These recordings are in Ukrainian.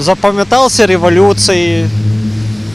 Запам'ятався революції,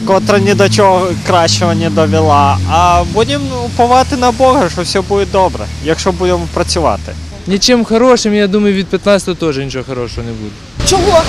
котра ні до чого кращого не довела. А будемо уповати на Бога, що все буде добре, якщо будемо працювати. Нічим хорошим, я думаю, від 15-го теж нічого хорошого не буде. Чого?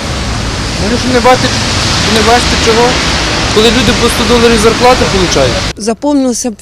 Може, що не бачите, не бачите чого? Коли люди по 100 доларів зарплати отримують. Запомнился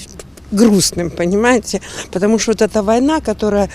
грустным, понимаете? Потому что вот эта война, которая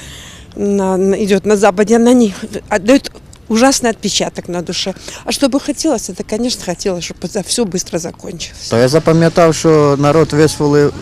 на- на- идет на Западе, она не отдает ужасный отпечаток на душе. А что бы хотелось, это, конечно, хотелось, чтобы это все быстро закончилось. То я запам'ятав, що народ висловив,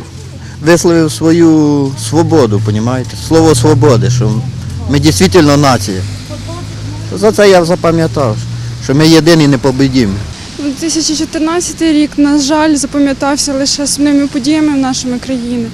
висловив свою свободу, понімаєте? Слово свободи, що ми дійсно нація. За це я запам'ятав, що ми єдині непобідімі. 2014 рік, на жаль, запам'ятався лише сумними подіями в нашій країні,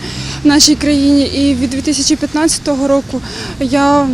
в нашій країні. І від 2015 року я е,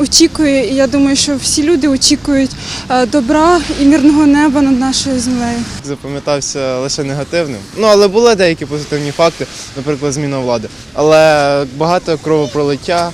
очікую, і я думаю, що всі люди очікують е, добра і мирного неба над нашою землею. запам'ятався лише негативним. Ну, але були деякі позитивні факти, наприклад, зміна влади. Але багато кровопролиття,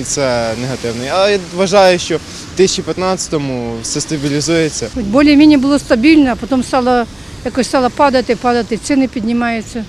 і це негативно. Я вважаю, що в 2015-му все стабілізується. Більш-менш було стабільно, а потім стало якось стало падати, падати, ціни піднімаються.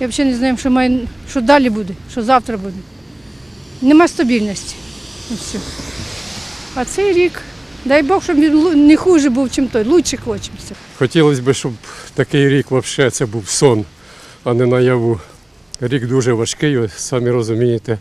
Я взагалі не знаю, що, має, що далі буде, що завтра буде. Нема стабільності. І все. А цей рік, дай Бог, щоб він не хуже був, ніж той, лучше хочеться. Хотілося б, щоб такий рік взагалі це був сон, а не наяву. Рік дуже важкий, ви самі розумієте.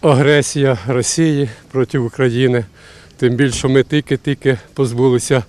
Агресія Росії проти України. Тим більше ми тільки-тільки позбулися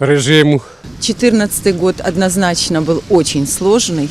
режиму. 2014 год однозначно был очень сложный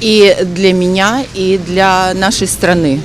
и для меня, и для нашей страны.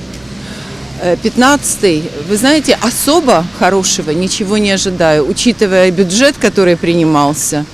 15 вы знаете, особо хорошего ничего не ожидаю, учитывая бюджет, который принимался.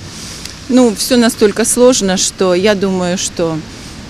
Ну, все настолько сложно, что я думаю, что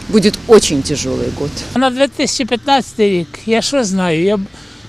будет очень тяжелый год. На 2015 рік, я що знаю, я, б-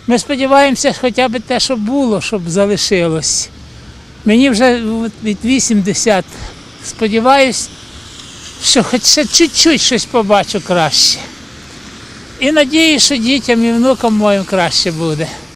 ми сподіваємося хоча б те, що було, щоб залишилось. Мені вже от від 80. Сподіваюсь, Що хоч чуть-чуть щось побачу краще. І надію, що дітям і внукам моїм краще буде.